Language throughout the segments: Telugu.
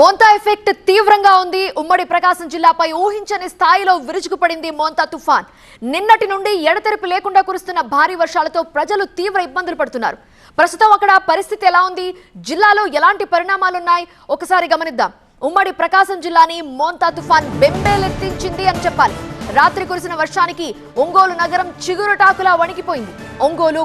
మోంతా ఎఫెక్ట్ తీవ్రంగా ఉంది. ఉమ్మడి ప్రకాశం జిల్లాపై ఊహించని స్థాయిలో విరుచుకుపడింది మోంతా తుఫాన్. నిన్నటి నుండి ఎడతెరిపి లేకుండా కురుస్తున్న భారీ వర్షాలతో ప్రజలు తీవ్ర ఇబ్బందులు పడుతున్నారు. ప్రస్తుతం అక్కడ పరిస్థితి ఎలా ఉంది? జిల్లాలో ఎలాంటి పరిణామాలున్నాయి? ఒకసారి గమనిద్దాం. ఉమ్మడి ప్రకాశం జిల్లాని మోంతా తుఫాన్ బెంబేలెత్తించింది అని చెప్పాలి. రాత్రి కురిసిన వర్షానికి ఒంగోలు నగరం చిగురుటాకులా వణికిపోయింది. ఒంగోలు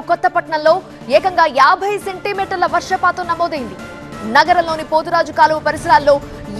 కొత్తపట్నంలో ఏకంగా యాభై సెంటీమీటర్ల వర్షపాతం నమోదైంది. నగరంలోని పోతురాజు కాలువ పరిసరాల్లో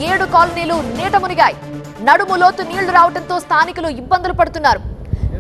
ఏడు కాలనీలు నీట మునిగాయి. నడుము లోతు నీళ్ళు రావడంతో స్థానికులు ఇబ్బందులు పడుతున్నారు.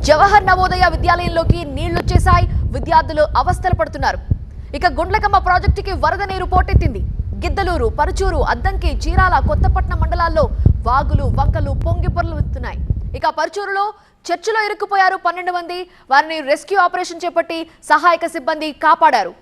జవహర్ నవోదయ విద్యాలయంలోకి నీళ్ళొచ్చేశాయి విద్యార్థులు అవస్థలు పడుతున్నారు. ఇక గుండ్లకమ్మ ప్రాజెక్టుకి వరద నీరు పోటెత్తింది. గిద్దలూరు పరుచూరు అద్దంకి చీరాల కొత్తపట్నం మండలాల్లో వాగులు వంకలు పొంగి పొర్లుతున్నాయి ఇక పరుచూరులో చర్చిలో ఇరుక్కుపోయారు పన్నెండు మంది. వారిని రెస్క్యూ ఆపరేషన్ చేపట్టి సహాయక సిబ్బంది కాపాడారు.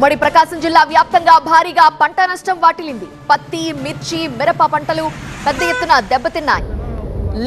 ఉమ్మడి ప్రకాశం జిల్లా వ్యాప్తంగా భారీగా పంట నష్టం వాటిల్లింది. పత్తి మిర్చి మిరప పంటలు పెద్ద ఎత్తున దెబ్బతిన్నాయి.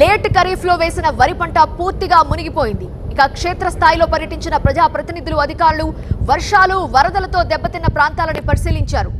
లేట్ ఖరీఫ్లో వేసిన వరి పంట పూర్తిగా మునిగిపోయింది. ఇక క్షేత్రస్థాయిలో పర్యటించిన ప్రజాప్రతినిధులు అధికారులు వర్షాలు వరదలతో దెబ్బతిన్న ప్రాంతాలని పరిశీలించారు.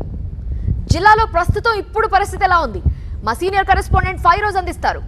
జిల్లాలో ప్రస్తుతం ఇప్పుడు పరిస్థితి ఎలా ఉంది? మా సీనియర్ కరెస్పాండెంట్ ఫైరోజ్ అందిస్తారు.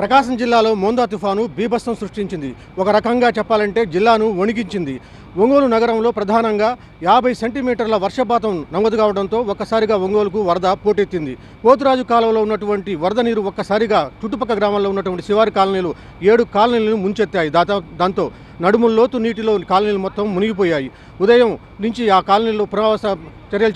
ప్రకాశం జిల్లాలో మోందా తుఫాను బీభత్సం సృష్టించింది. ఒక రకంగా చెప్పాలంటే జిల్లాను వణిగించింది ఒంగోలు నగరంలో ప్రధానంగా యాభై సెంటీమీటర్ల వర్షపాతం నమోదు కావడంతో ఒక్కసారిగా ఒంగోలుకు వరద పోటెత్తింది. పోతురాజు కాలువలో ఉన్నటువంటి వరద నీరు ఒక్కసారిగా చుట్టుపక్కల గ్రామాల్లో ఉన్నటువంటి శివారి కాలనీలు ఏడు కాలనీలను ముంచెత్తాయి. దాతా దాంతో నడుముల లోతు నీటిలో కాలనీలు మొత్తం మునిగిపోయాయి. ఉదయం నుంచి ఆ కాలనీలో పునరావాస చర్యలు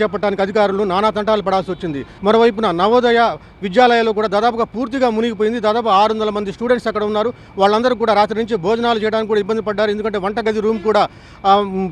చేపట్టడానికి అధికారులు నానా తంటాలు పడాల్సి వచ్చింది. మరోవైపున నవోదయ విద్యాలయాలు కూడా దాదాపుగా పూర్తిగా మునిగిపోయింది. దాదాపు ఆరు వందల మంది స్టూడెంట్స్ అక్కడ ఉన్నారు. వాళ్ళందరూ కూడా రాత్రి నుంచి భోజనాలు చేయడానికి కూడా ఇబ్బంది పడ్డారు. ఎందుకంటే వంటగది రూమ్ కూడా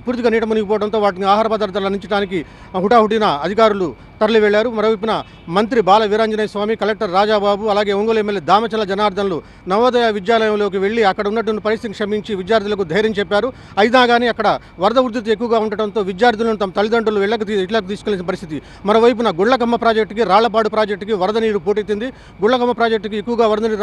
పూర్తిగా నీట మునిగిపోవడంతో వాటిని ఆహార పదార్థాలు అందించడానికి హుటాహుటిన అధికారులు తరలి వెళ్ళారు. మరోవైపున మంత్రి బాల వీరాంజనేయ స్వామి కలెక్టర్ రాజాబాబు అలాగే ఒంగోలు ఎమ్మెల్యే దామచల జనార్దన్లు నవోదయ విద్యాలయంలోకి వెళ్ళి అక్కడ ఉన్నటువంటి పరిస్థితిని క్షమించి విద్యార్థులకు ధైర్యం చెప్పారు. అయినా కానీ అక్కడ వరద ఉధృతి ఎక్కువగా ఉండటంతో విద్యార్థులను తమ తల్లిదండ్రులు ఇళ్ళకు ఇళ్ళకు తీసుకెళ్ళిన పరిస్థితి. మరోవైపున గుళ్ళకమ్మ ప్రాజెక్టుకి రాళ్ళపాడు ప్రాజెక్టుకి వరద నీరు పోటెత్తింది. గుళ్ళకమ్మ ప్రాజెక్టుకి ఎక్కువగా వరద నీరు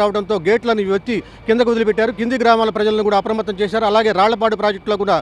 రావడంతో గేట్లను ఎత్తి కిందకు వదిలిపెట్టారు. కింది గ్రామాల ప్రజలను కూడా అప్రమత్తం చేశారు. అలాగే రాళ్ళపాడు ప్రాజెక్టులో కూడా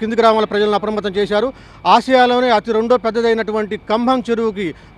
కింది గ్రామాల ప్రజలను అప్రమత్తం చేశారు. ఆసియాలోనే అతి రెండో పెద్దదైనటువంటి కంభం చెరువుకి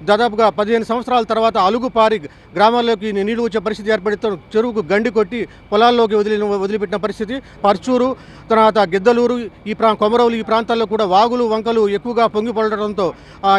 దాదాపుగా పదిహేను సంవత్సరాల తర్వాత అలుగుపారి గ్రామాల్లోకి నీళ్ళు వచ్చే పరిస్థితి ఏర్పడితే చెరువుకు గండి కొట్టి పొలాల్లోకి వదిలి వదిలిపెట్టిన పరిస్థితి. పర్చూరు తర్వాత గిద్దలూరు ఈ ప్రా కొమరవులు ఈ ప్రాంతాల్లో కూడా వాగులు వంకలు ఎక్కువగా పొంగి పడటంతో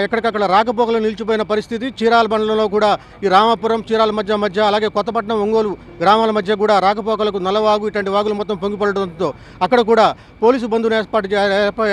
ఎక్కడికక్కడ రాకపోకలు నిలిచిపోయిన పరిస్థితి. చీరాల మండలంలో కూడా ఈ రామాపురం చీరాల మధ్య మధ్య అలాగే కొత్తపట్నం ఒంగోలు గ్రామాల మధ్య కూడా రాకపోకలకు నల్లవాగు ఇటువంటి వాగులు మొత్తం పొంగిపడడంతో అక్కడ కూడా పోలీసు బంధువులు ఏర్పాటు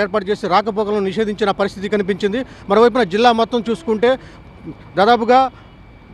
ఏర్పాటు చేసి రాకపోకలను నిషేధించిన పరిస్థితి కనిపించింది. మరోవైపున జిల్లా మొత్తం చూసుకుంటే చూసుకుంటే దాదాపుగా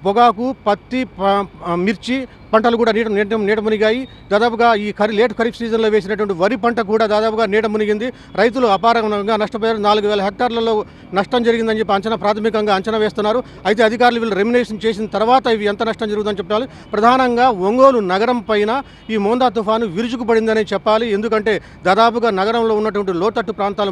పొగాకు పత్తి ప- మిర్చి పంటలు కూడా నీట నీట నీట మునిగాయి. దాదాపుగా ఈ ఖరీ లేట్ ఖరీఫ్ సీజన్లో వేసినటువంటి వరి పంట కూడా దాదాపుగా నీట మునిగింది. రైతులు అపారంగా నష్టపోయారు. నాలుగు వేల హెక్టార్లలో నష్టం జరిగిందని చెప్పి అంచనా ప్రాథమికంగా అంచనా వేస్తున్నారు. అయితే అధికారులు వీళ్ళు రెమినేషన్ చేసిన తర్వాత ఇవి ఎంత నష్టం జరుగుతుందని చెప్పాలి? ప్రధానంగా ఒంగోలు నగరం పైన ఈ మోందా తుఫాను విరుచుకుపడిందని చెప్పాలి. ఎందుకంటే దాదాపుగా నగరంలో ఉన్నటువంటి లోతట్టు ప్రాంతాలు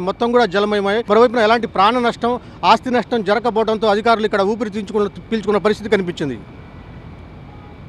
మొత్తం కూడా జలమయమయ్యాయి. మరోవైపున ఎలాంటి ప్రాణ నష్టం ఆస్తి నష్టం జరగకపోవడంతో అధికారులు ఇక్కడ ఊపిరి పీల్చుకున్న పీల్చుకున్న పరిస్థితి కనిపించింది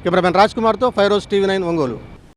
కెమెరామెన్ రాజ్ కుమార్తో ఫైరోజ్ టీవీ నైన్ ఒంగోలు.